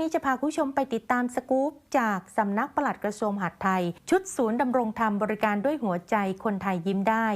นี้จะพาคุณผู้ชมไปติดตามสกู๊ปจากสำนักปลัดกระทรวงมหาดไทย ชุดศูนย์ดำรงธรรมบริการด้วยหัวใจคนไทยยิ้มได้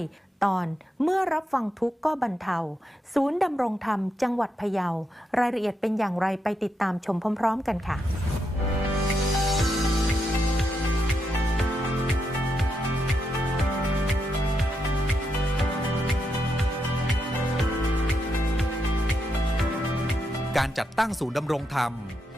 ตอนเมื่อรับฟังทุกข์ก็บรรเทา ศูนย์ดำรงธรรมจังหวัดพะเยา รายละเอียดเป็นอย่างไรไปติดตามชมพร้อม ๆ กันค่ะการจัดตั้งศูนย์ดำรงธรรม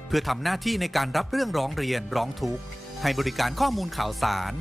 เพื่อทำหน้าที่ในการรับเรื่องร้องเรียนร้องทุกข์ ให้บริการข้อมูลข่าวสาร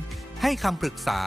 ให้คำปรึกษา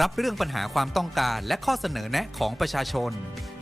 รับเรื่องปัญหาความต้องการ และข้อเสนอแนะของประชาชน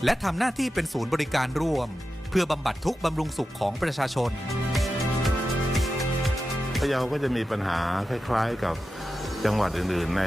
และทำหน้าที่เป็นศูนย์บริการร่วม เพื่อบำบัดทุกข์บำรุงสุขของประชาชนพะเยาก็จะมีปัญหาคล้าย ๆ กับจังหวัดอื่น ๆ ใน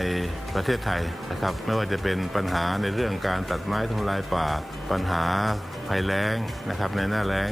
ประเทศไทยนะครับ ไม่ว่าจะเป็นปัญหาในเรื่องการตัดไม้ทำลายป่า ปัญหาภัยแล้งนะครับในหน้าแล้ง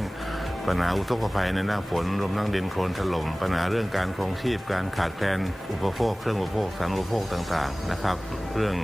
ปัญหาอุทกภัยในหน้าฝนรวมทั้งดินโคลนถล่มปัญหาเรื่องการครงชีพการขาดแคลนอุปโภคเครื่องอุปโภคสารอุปโภคต่างๆนะครับ เรื่อง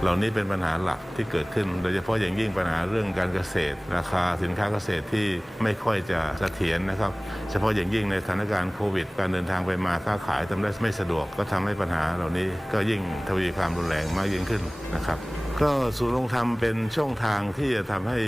เหล่านี้เป็นปัญหาหลักที่เกิดขึ้น โดยเฉพาะอย่างยิ่งปัญหาเรื่องการเกษตร ราคาสินค้าเกษตรที่ไม่ค่อยจะเสถียรนะครับ เฉพาะอย่างยิ่งในสถานการณ์โควิด การเดินทางไปมาค้าขายทำได้ไม่สะดวกก็ทำให้ปัญหาเหล่านี้ก็ยิ่งทวีความรุนแรงมากยิ่งขึ้นนะครับ ก็ศูนย์ลงธรรมเป็นช่องทางที่จะทำให้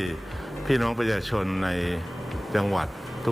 พี่น้องประชาชนใน จังหวัด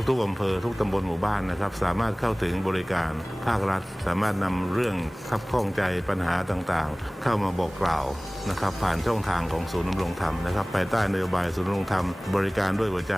ทุกๆอำเภอทุกตำบลหมู่บ้านนะครับ สามารถเข้าถึงบริการภาครัฐ สามารถนำเรื่องขับข้องใจปัญหาต่างๆ เข้ามาบอกกล่าวนะครับ ผ่านช่องทางของศูนย์ดำรงธรรมนะครับภายใต้นโยบายศูนย์ดำรงธรรมบริการด้วยหัวใจ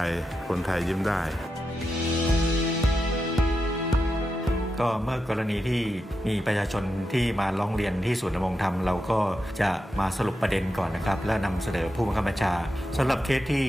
คนไทยยิ้มได้ ก็เมื่อกรณีที่มีประชาชนที่มาร้องเรียนที่ศูนย์ดำรงธรรมเราก็จะมาสรุปประเด็นก่อนนะครับ และนำเสนอผู้บังคับบัญชาสำหรับเคสที่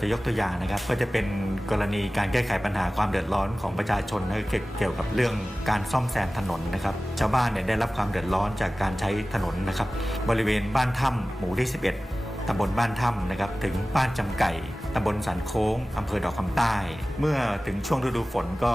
จะยกตัวอย่างนะครับ ก็จะเป็นกรณีการแก้ไขปัญหาความเดือดร้อนของประชาชนนะเกี่ยวกับเรื่องการซ่อมแซมถนนนะครับชาวบ้านเนี่ยได้รับความเดือดร้อนจากการใช้ถนนนะครับบริเวณบ้านถ้ำหมู่ที่ 11ตำบลบ้านถ้ำนะครับถึงบ้านจำไก่ตำบลสันโค้งอำเภอดอกคำใต้ เมื่อถึงช่วงฤดูฝนก็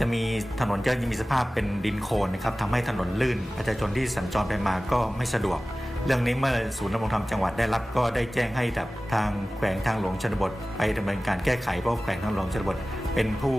จะมีถนนจะมีสภาพเป็นดินโคลนนะครับทำให้ถนนลื่น ประชาชนที่สัญจรไปมาก็ไม่สะดวก เรื่องนี้เมื่อศูนย์ดำรงธรรมจังหวัดได้รับก็ได้แจ้งให้กับทางแขวงทางหลวงชนบท ไปดำเนินการแก้ไขเพราะแขวงทางหลวงชนบท เป็นผู้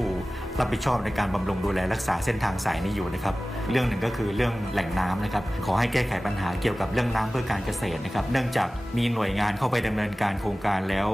รับผิดชอบในการบำรุงดูแลรักษาเส้นทางสายนี้อยู่นะครับเรื่องหนึ่งก็คือเรื่องแหล่งน้ำนะครับขอให้แก้ไขปัญหาเกี่ยวกับเรื่องน้ำเพื่อการเกษตรนะครับเนื่องจากมีหน่วยงานเข้าไปดำเนินการโครงการแล้ว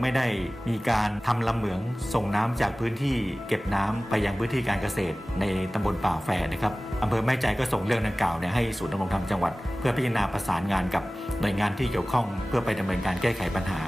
ไม่ได้มีการทำลำเหมืองส่งน้ำจากพื้นที่เก็บน้ำไปยังพื้นที่การเกษตร ในตำบลป่าแฝดนะครับอำเภอแม่ใจก็ส่งเรื่องดังกล่าวเนี่ยให้ศูนย์ดำรงธรรมจังหวัด เพื่อพิจารณาประสานงานกับหน่วยงานที่เกี่ยวข้อง เพื่อไปดำเนินการแก้ไขปัญหา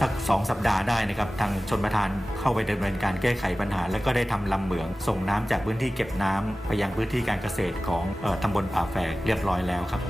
สัก 2 สัปดาห์ได้นะครับทางชนประทานเข้าไปดำเนินการแก้ไขปัญหา แล้วก็ได้ทำลำเหมือง ส่งน้ำจากพื้นที่เก็บน้ำไปยังพื้นที่การเกษตรของออตำบลป่าแฝกเรียบร้อยแล้วครับ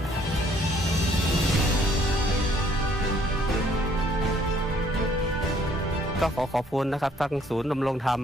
ก็ขอขอบคุณนะครับทั้งศูนย์ดำรงธรรม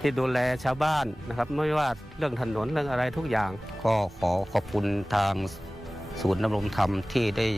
ที่ดูแลชาวบ้านนะครับ ไม่ว่าเรื่องถนนเรื่องอะไรทุกอย่าง ก็ขอขอบคุณทางศูนย์ดำรงธรรมที่ได้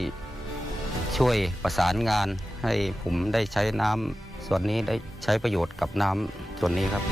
ช่วยประสานงาน ให้ผมได้ใช้น้ำส่วนนี้ได้ใช้ประโยชน์กับน้ำส่วนนี้ครับ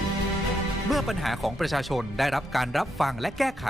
เมื่อปัญหาของประชาชนได้รับการรับฟังและแก้ไข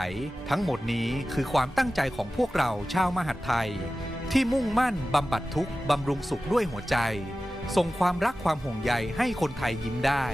ทั้งหมดนี้คือความตั้งใจของพวกเราชาวมหาดไทย ที่มุ่งมั่นบำบัดทุกข์บำรุงสุขด้วยหัวใจ ส่งความรักความห่วงใยให้คนไทยยิ้มได้